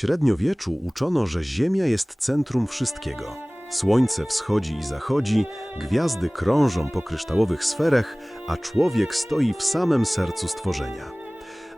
średniowieczu uczono, że Ziemia jest centrum wszystkiego. Słońce wschodzi i zachodzi, gwiazdy krążą po kryształowych sferach, a człowiek stoi w samym sercu stworzenia.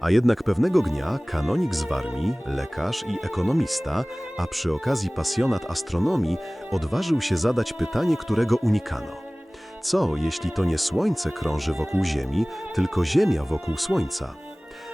A jednak pewnego dnia kanonik z Warmii, lekarz i ekonomista, a przy okazji pasjonat astronomii, odważył się zadać pytanie, którego unikano. Co, jeśli to nie Słońce krąży wokół Ziemi, tylko Ziemia wokół Słońca?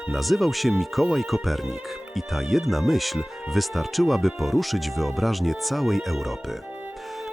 Nazywał się Mikołaj Kopernik i ta jedna myśl wystarczyłaby poruszyć wyobraźnię całej Europy.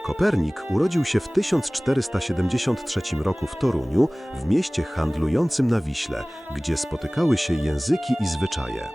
Kopernik urodził się w 1473 roku w Toruniu, w mieście handlującym na Wiśle, gdzie spotykały się języki i zwyczaje.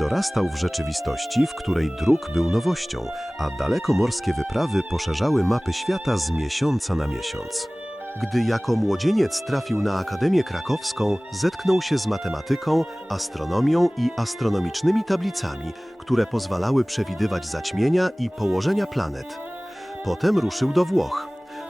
Dorastał w rzeczywistości, w której druk był nowością, a dalekomorskie wyprawy poszerzały mapy świata z miesiąca na miesiąc. Gdy jako młodzieniec trafił na Akademię Krakowską, zetknął się z matematyką, astronomią i astronomicznymi tablicami, które pozwalały przewidywać zaćmienia i położenia planet. Potem ruszył do Włoch,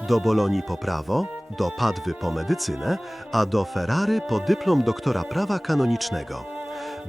do Bolonii po prawo, do Padwy po medycynę, a do Ferrary po dyplom doktora prawa kanonicznego.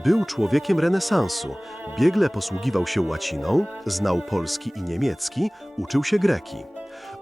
Był człowiekiem renesansu, biegle posługiwał się łaciną, znał polski i niemiecki, uczył się greki.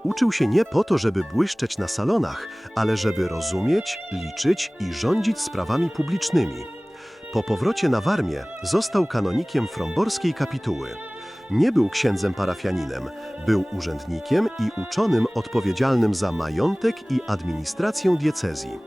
Uczył się nie po to, żeby błyszczeć na salonach, ale żeby rozumieć, liczyć i rządzić sprawami publicznymi. Po powrocie na Warmię został kanonikiem fromborskiej kapituły. Nie był księdzem parafianinem, był urzędnikiem i uczonym odpowiedzialnym za majątek i administrację diecezji.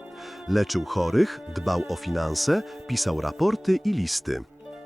Leczył chorych, dbał o finanse, pisał raporty i listy.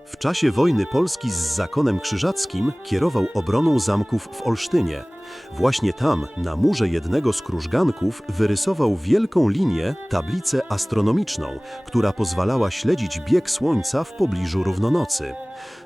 W czasie wojny Polski z zakonem krzyżackim kierował obroną zamków w Olsztynie. Właśnie tam, na murze jednego z krużganków, wyrysował wielką linię, tablicę astronomiczną, która pozwalała śledzić bieg Słońca w pobliżu równonocy.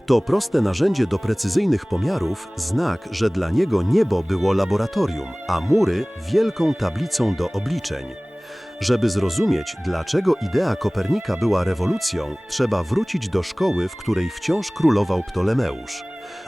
To proste narzędzie do precyzyjnych pomiarów, znak, że dla niego niebo było laboratorium, a mury wielką tablicą do obliczeń. Żeby zrozumieć, dlaczego idea Kopernika była rewolucją, trzeba wrócić do szkoły, w której wciąż królował Ptolemeusz.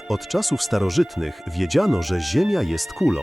Od czasów starożytnych wiedziano, że Ziemia jest kulą,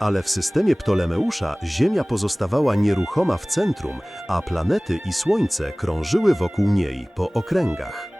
ale w systemie Ptolemeusza Ziemia pozostawała nieruchoma w centrum, a planety i Słońce krążyły wokół niej po okręgach.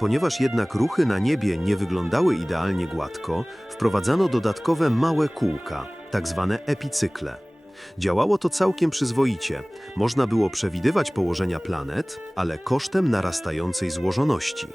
Ponieważ jednak ruchy na niebie nie wyglądały idealnie gładko, wprowadzano dodatkowe małe kółka, tak zwane epicykle. Działało to całkiem przyzwoicie. Można było przewidywać położenia planet, ale kosztem narastającej złożoności.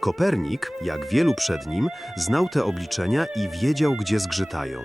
Kopernik, jak wielu przed nim, znał te obliczenia i wiedział, gdzie zgrzytają.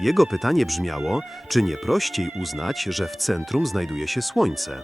Jego pytanie brzmiało, czy nie prościej uznać, że w centrum znajduje się Słońce?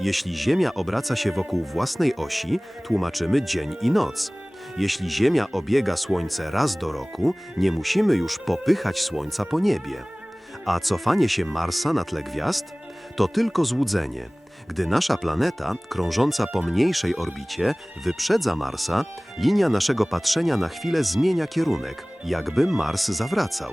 Jeśli Ziemia obraca się wokół własnej osi, tłumaczymy dzień i noc. Jeśli Ziemia obiega Słońce raz do roku, nie musimy już popychać Słońca po niebie. A cofanie się Marsa na tle gwiazd to tylko złudzenie. Gdy nasza planeta, krążąca po mniejszej orbicie, wyprzedza Marsa, linia naszego patrzenia na chwilę zmienia kierunek, jakby Mars zawracał.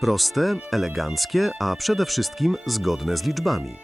Proste, eleganckie, a przede wszystkim zgodne z liczbami.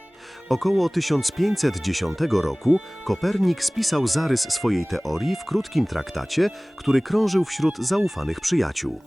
Około 1510 roku Kopernik spisał zarys swojej teorii w krótkim traktacie, który krążył wśród zaufanych przyjaciół.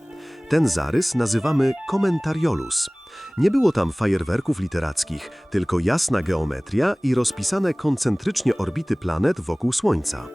Ten zarys nazywamy Commentariolus. Nie było tam fajerwerków literackich, tylko jasna geometria i rozpisane koncentrycznie orbity planet wokół Słońca.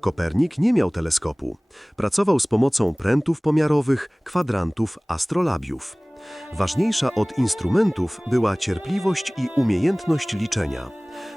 Kopernik nie miał teleskopu. Pracował z pomocą prętów pomiarowych, kwadrantów, astrolabiów. Ważniejsza od instrumentów była cierpliwość i umiejętność liczenia.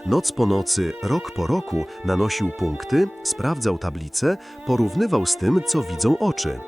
Noc po nocy, rok po roku nanosił punkty, sprawdzał tablice, porównywał z tym, co widzą oczy.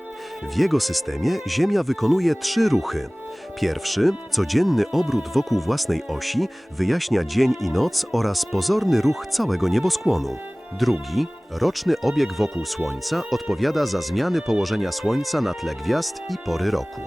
W jego systemie Ziemia wykonuje trzy ruchy. Pierwszy, codzienny obrót wokół własnej osi, wyjaśnia dzień i noc oraz pozorny ruch całego nieboskłonu. Drugi, roczny obieg wokół Słońca odpowiada za zmiany położenia Słońca na tle gwiazd i pory roku.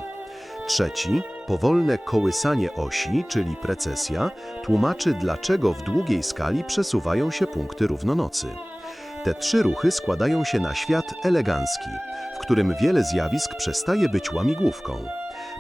Trzeci, powolne kołysanie osi, czyli precesja, tłumaczy dlaczego w długiej skali przesuwają się punkty równonocy. Te trzy ruchy składają się na świat elegancki, w którym wiele zjawisk przestaje być łamigłówką.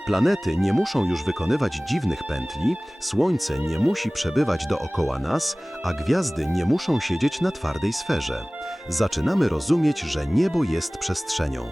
Planety nie muszą już wykonywać dziwnych pętli, Słońce nie musi przebywać dookoła nas, a gwiazdy nie muszą siedzieć na twardej sferze. Zaczynamy rozumieć, że niebo jest przestrzenią.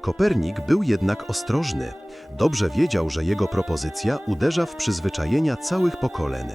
Kopernik był jednak ostrożny. Dobrze wiedział, że jego propozycja uderza w przyzwyczajenia całych pokoleń.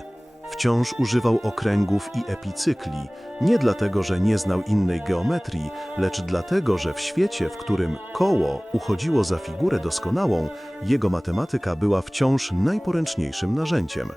Wciąż używał okręgów i epicykli, nie dlatego, że nie znał innej geometrii, lecz dlatego, że w świecie, w którym koło uchodziło za figurę doskonałą, jego matematyka była wciąż najporęczniejszym narzędziem.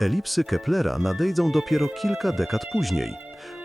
Elipsy Keplera nadejdą dopiero kilka dekad później.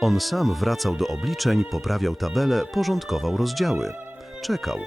On sam wracał do obliczeń, poprawiał tabele, porządkował rozdziały. Czekał.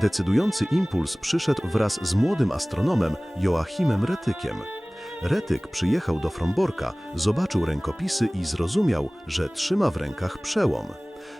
Decydujący impuls przyszedł wraz z młodym astronomem Joachimem Retykiem. Retyk przyjechał do Fromborka, zobaczył rękopisy i zrozumiał, że trzyma w rękach przełom.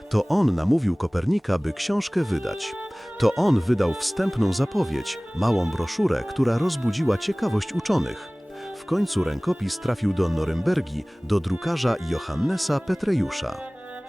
To on namówił Kopernika, by książkę wydać. To on wydał wstępną zapowiedź, małą broszurę, która rozbudziła ciekawość uczonych. W końcu rękopis trafił do Norymbergi, do drukarza Johannesa Petrejusza.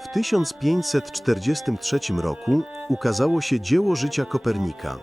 W 1543 roku ukazało się dzieło życia Kopernika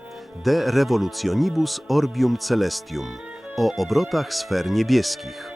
De Revolutionibus Orbium Celestium o obrotach sfer niebieskich.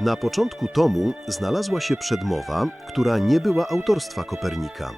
Na początku tomu znalazła się przedmowa, która nie była autorstwa Kopernika.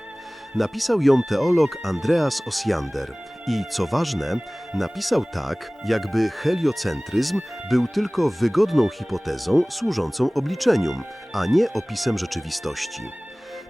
Napisał ją teolog Andreas Osiander i, co ważne, napisał tak, jakby heliocentryzm był tylko wygodną hipotezą służącą obliczeniom, a nie opisem rzeczywistości.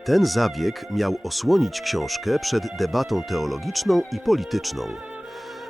Ten zabieg miał osłonić książkę przed debatą teologiczną i polityczną.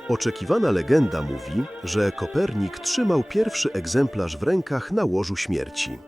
Oczekiwana legenda mówi, że Kopernik trzymał pierwszy egzemplarz w rękach na łożu śmierci.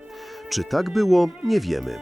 Czy tak było, nie wiemy.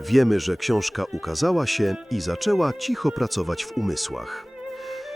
Wiemy, że książka ukazała się i zaczęła cicho pracować w umysłach.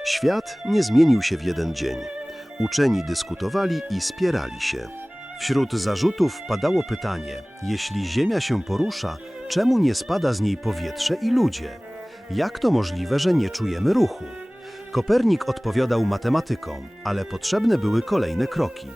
Świat nie zmienił się w jeden dzień. Uczeni dyskutowali i spierali się. Wśród zarzutów padało pytanie: jeśli Ziemia się porusza, czemu nie spada z niej powietrze i ludzie? Jak to możliwe, że nie czujemy ruchu? Kopernik odpowiadał matematyką, ale potrzebne były kolejne kroki.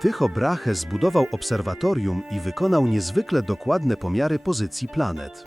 Tycho Brahe zbudował obserwatorium i wykonał niezwykle dokładne pomiary pozycji planet.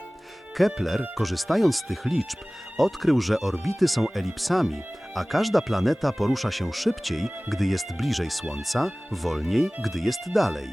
Kepler, korzystając z tych liczb, odkrył, że orbity są elipsami, a każda planeta porusza się szybciej, gdy jest bliżej Słońca, wolniej, gdy jest dalej.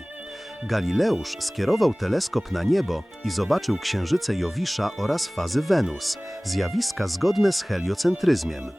Galileusz skierował teleskop na niebo i zobaczył księżyce Jowisza oraz fazy Wenus, zjawiska zgodne z heliocentryzmem.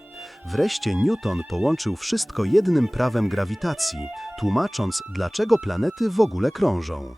Wreszcie Newton połączył wszystko jednym prawem grawitacji, tłumacząc, dlaczego planety w ogóle krążą.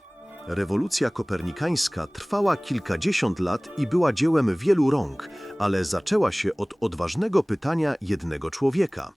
Rewolucja kopernikańska trwała kilkadziesiąt lat i była dziełem wielu rąk, ale zaczęła się od odważnego pytania jednego człowieka.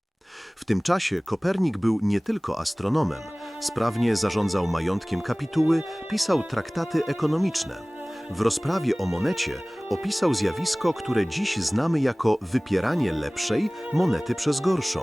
W tym czasie Kopernik był nie tylko astronomem, sprawnie zarządzał majątkiem kapituły, pisał traktaty ekonomiczne. W rozprawie o monecie opisał zjawisko, które dziś znamy jako wypieranie lepszej monety przez gorszą.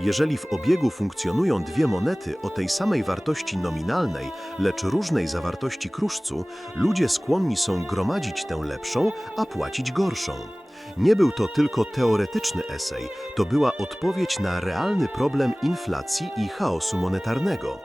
Jeżeli w obiegu funkcjonują dwie monety o tej samej wartości nominalnej, lecz różnej zawartości kruszcu, ludzie skłonni są gromadzić tę lepszą, a płacić gorszą. Nie był to tylko teoretyczny esej, to była odpowiedź na realny problem inflacji i chaosu monetarnego.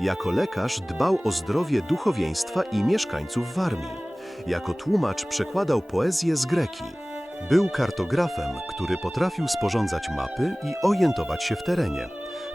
Jako lekarz dbał o zdrowie duchowieństwa i mieszkańców Warmii. Jako tłumacz przekładał poezję z greki. Był kartografem, który potrafił sporządzać mapy i orientować się w terenie.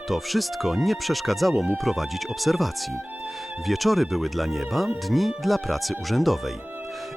To wszystko nie przeszkadzało mu prowadzić obserwacji. Wieczory były dla nieba, dni dla pracy urzędowej.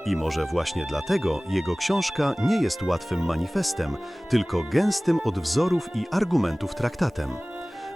I może właśnie dlatego jego książka nie jest łatwym manifestem, tylko gęstym od wzorów i argumentów traktatem.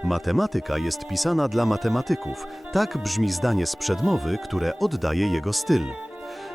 Matematyka jest pisana dla matematyków, tak brzmi zdanie z przedmowy, które oddaje jego styl.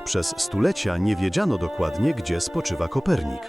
Przez stulecia nie wiedziano dokładnie, gdzie spoczywa Kopernik.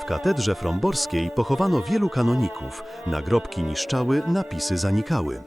W katedrze fromborskiej pochowano wielu kanoników, nagrobki niszczały, napisy zanikały.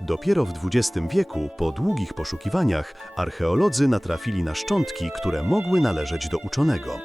Dopiero w XX wieku, po długich poszukiwaniach, archeolodzy natrafili na szczątki, które mogły należeć do uczonego.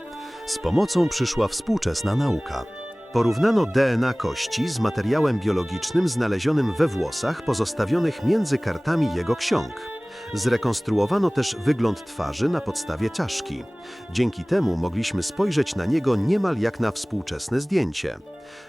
Z pomocą przyszła współczesna nauka. Porównano DNA kości z materiałem biologicznym znalezionym we włosach pozostawionych między kartami jego ksiąg. Zrekonstruowano też wygląd twarzy na podstawie czaszki. Dzięki temu mogliśmy spojrzeć na niego niemal jak na współczesne zdjęcie.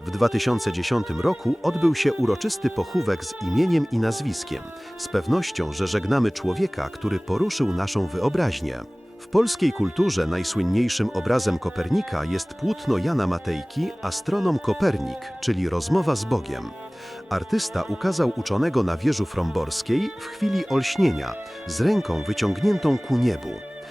W 2010 roku odbył się uroczysty pochówek z imieniem i nazwiskiem, z pewnością, że żegnamy człowieka, który poruszył naszą wyobraźnię. W polskiej kulturze najsłynniejszym obrazem Kopernika jest płótno Jana Matejki Astronom Kopernik, czyli rozmowa z Bogiem. Artysta ukazał uczonego na wieżu fromborskiej w chwili olśnienia, z ręką wyciągniętą ku niebu.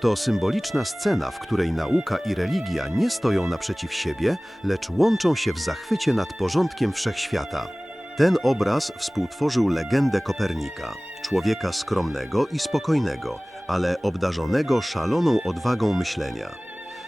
To symboliczna scena, w której nauka i religia nie stoją naprzeciw siebie, lecz łączą się w zachwycie nad porządkiem wszechświata. Ten obraz współtworzył legendę Kopernika, człowieka skromnego i spokojnego, ale obdarzonego szaloną odwagą myślenia.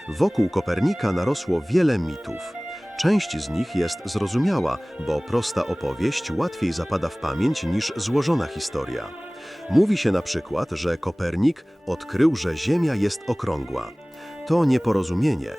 Wokół Kopernika narosło wiele mitów. Część z nich jest zrozumiała, bo prosta opowieść łatwiej zapada w pamięć niż złożona historia. Mówi się na przykład, że Kopernik odkrył, że Ziemia jest okrągła. To nieporozumienie.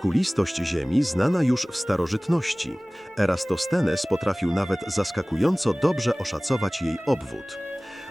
Kulistość Ziemi znana już w starożytności. Erastostenes potrafił nawet zaskakująco dobrze oszacować jej obwód.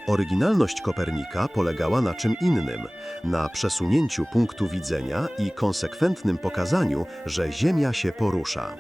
Oryginalność Kopernika polegała na czym innym na przesunięciu punktu widzenia i konsekwentnym pokazaniu, że Ziemia się porusza.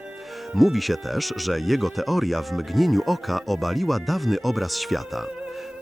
Mówi się też, że jego teoria w mgnieniu oka obaliła dawny obraz świata.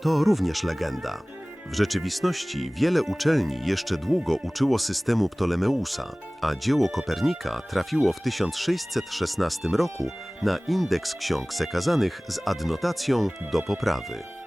To również legenda. W rzeczywistości wiele uczelni jeszcze długo uczyło systemu Ptolemeusa, a dzieło Kopernika trafiło w 1616 roku na indeks ksiąg zakazanych z adnotacją do poprawy.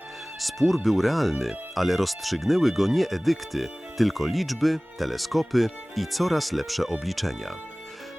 Spór był realny, ale rozstrzygnęły go nie edykty, tylko liczby, teleskopy i coraz lepsze obliczenia.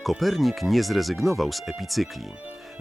Kopernik nie zrezygnował z epicykli.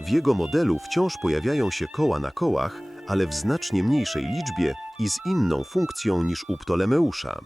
W jego modelu wciąż pojawiają się koła na kołach, ale w znacznie mniejszej liczbie i z inną funkcją niż u Ptolemeusza.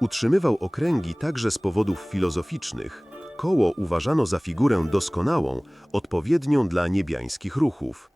Utrzymywał okręgi także z powodów filozoficznych. Koło uważano za figurę doskonałą, odpowiednią dla niebiańskich ruchów.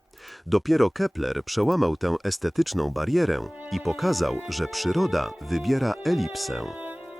Dopiero Kepler przełamał tę estetyczną barierę i pokazał, że przyroda wybiera elipsę.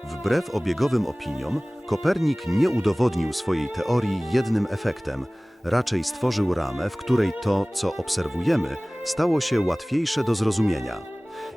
Wbrew obiegowym opiniom, Kopernik nie udowodnił swojej teorii jednym efektem, raczej stworzył ramę, w której to, co obserwujemy, stało się łatwiejsze do zrozumienia.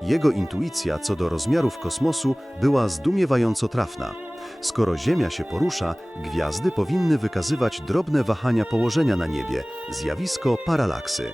Jego intuicja co do rozmiarów kosmosu była zdumiewająco trafna. Skoro Ziemia się porusza, gwiazdy powinny wykazywać drobne wahania położenia na niebie, zjawisko paralaksy.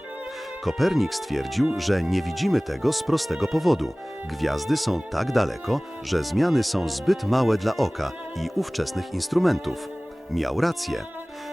Kopernik stwierdził, że nie widzimy tego z prostego powodu. Gwiazdy są tak daleko, że zmiany są zbyt małe dla oka i ówczesnych instrumentów. Miał rację.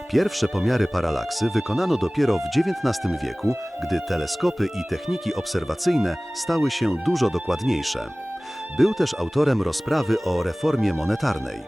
Pierwsze pomiary paralaksy wykonano dopiero w XIX wieku, gdy teleskopy i techniki obserwacyjne stały się dużo dokładniejsze. Był też autorem rozprawy o reformie monetarnej.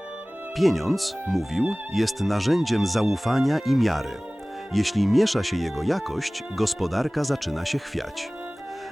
Pieniądz, mówił, jest narzędziem zaufania i miary. Jeśli miesza się jego jakość, gospodarka zaczyna się chwiać.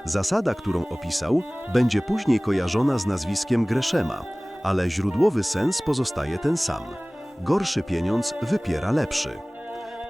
Zasada, którą opisał, będzie później kojarzona z nazwiskiem Greszema, ale źródłowy sens pozostaje ten sam. Gorszy pieniądz wypiera lepszy.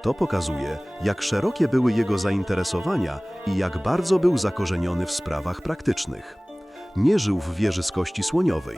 To pokazuje, jak szerokie były jego zainteresowania i jak bardzo był zakorzeniony w sprawach praktycznych. Nie żył w wieży z kości słoniowej.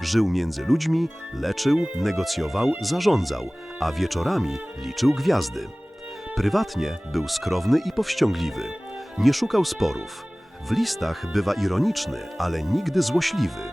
Żył między ludźmi, leczył, negocjował, zarządzał, a wieczorami liczył gwiazdy. Prywatnie był skromny i powściągliwy. Nie szukał sporów. W listach bywa ironiczny, ale nigdy złośliwy.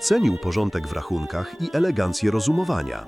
Cenił porządek w rachunkach i elegancję rozumowania.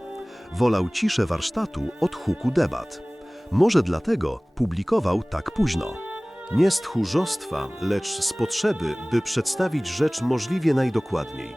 Wolał ciszę warsztatu od huku debat. Może dlatego publikował tak późno. Nie z tchórzostwa, lecz z potrzeby, by przedstawić rzecz możliwie najdokładniej.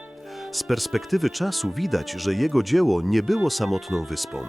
Z perspektywy czasu widać, że jego dzieło nie było samotną wyspą.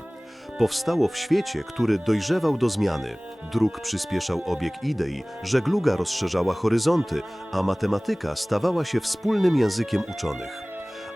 Powstało w świecie, który dojrzewał do zmiany. Druk przyspieszał obieg idei, żegluga rozszerzała horyzonty, a matematyka stawała się wspólnym językiem uczonych.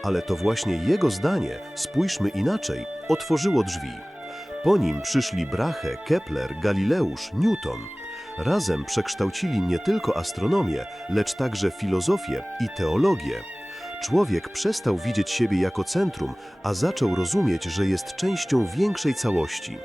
Ale to właśnie jego zdanie, spójrzmy inaczej, otworzyło drzwi. Po nim przyszli Brahe, Kepler, Galileusz, Newton. Razem przekształcili nie tylko astronomię, lecz także filozofię i teologię. Człowiek przestał widzieć siebie jako centrum, a zaczął rozumieć, że jest częścią większej całości.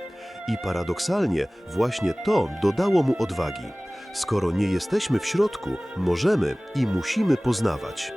I paradoksalnie właśnie to dodało mu odwagi. Skoro nie jesteśmy w środku, możemy i musimy poznawać.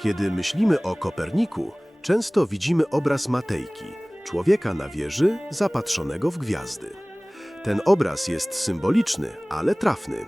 Kiedy myślimy o Koperniku, często widzimy obraz Matejki, człowieka na wieży zapatrzonego w gwiazdy. Ten obraz jest symboliczny, ale trafny.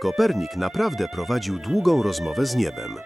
Kopernik naprawdę prowadził długą rozmowę z niebem.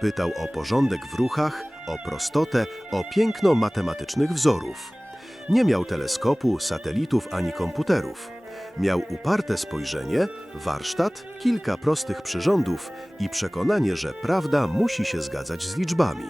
Pytał o porządek w ruchach, o prostotę, o piękno matematycznych wzorów. Nie miał teleskopu, satelitów ani komputerów. Miał uparte spojrzenie, warsztat, kilka prostych przyrządów i przekonanie, że prawda musi się zgadzać z liczbami.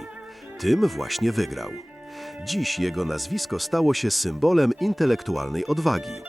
Tym właśnie wygrał. Dziś jego nazwisko stało się symbolem intelektualnej odwagi.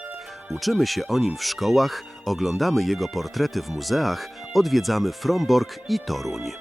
Uczymy się o nim w szkołach, oglądamy jego portrety w muzeach, odwiedzamy Fromborg i Toruń.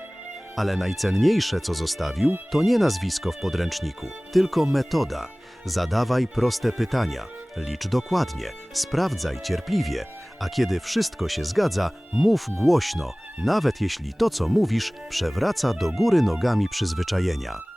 Ale najcenniejsze, co zostawił, to nie nazwisko w podręczniku, tylko metoda. Zadawaj proste pytania, licz dokładnie, sprawdzaj cierpliwie, a kiedy wszystko się zgadza, mów głośno, nawet jeśli to, co mówisz, przewraca do góry nogami przyzwyczajenia.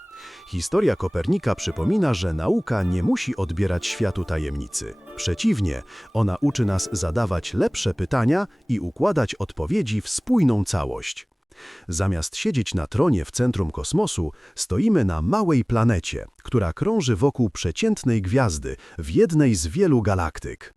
Historia Kopernika przypomina, że nauka nie musi odbierać światu tajemnicy. Przeciwnie, ona uczy nas zadawać lepsze pytania i układać odpowiedzi w spójną całość. Zamiast siedzieć na tronie w centrum kosmosu, stoimy na małej planecie, która krąży wokół przeciętnej gwiazdy w jednej z wielu galaktyk.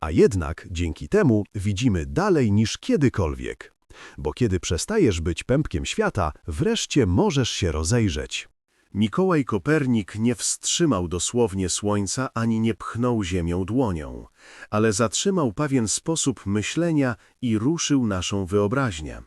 A jednak dzięki temu widzimy dalej niż kiedykolwiek. Bo kiedy przestajesz być pępkiem świata, wreszcie możesz się rozejrzeć. Mikołaj Kopernik nie wstrzymał dosłownie słońca ani nie pchnął ziemią dłonią, ale zatrzymał pewien sposób myślenia i ruszył naszą wyobraźnię.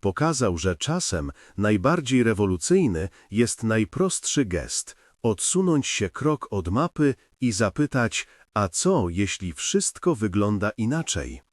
Pokazał, że czasem najbardziej rewolucyjny jest najprostszy gest odsunąć się krok od mapy i zapytać, a co, jeśli wszystko wygląda inaczej?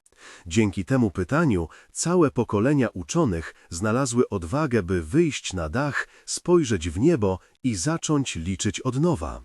Dzięki temu pytaniu całe pokolenia uczonych znalazły odwagę, by wyjść na dach, spojrzeć w niebo i zacząć liczyć od nowa.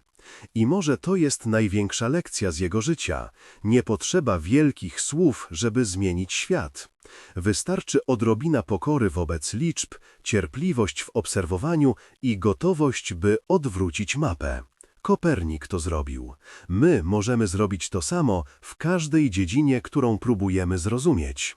I może to jest największa lekcja z jego życia. Nie potrzeba wielkich słów, żeby zmienić świat. Wystarczy odrobina pokory wobec liczb, cierpliwość w obserwowaniu i gotowość, by odwrócić mapę. Kopernik to zrobił. My możemy zrobić to samo w każdej dziedzinie, którą próbujemy zrozumieć.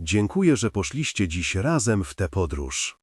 Dziękuję, że poszliście dziś razem w tę podróż.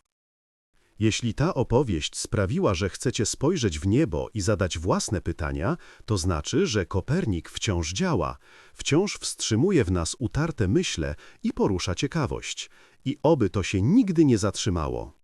Jeśli ta opowieść sprawiła, że chcecie spojrzeć w niebo i zadać własne pytania, to znaczy, że Kopernik wciąż działa, wciąż wstrzymuje w nas utarte myśle i porusza ciekawość. I oby to się nigdy nie zatrzymało.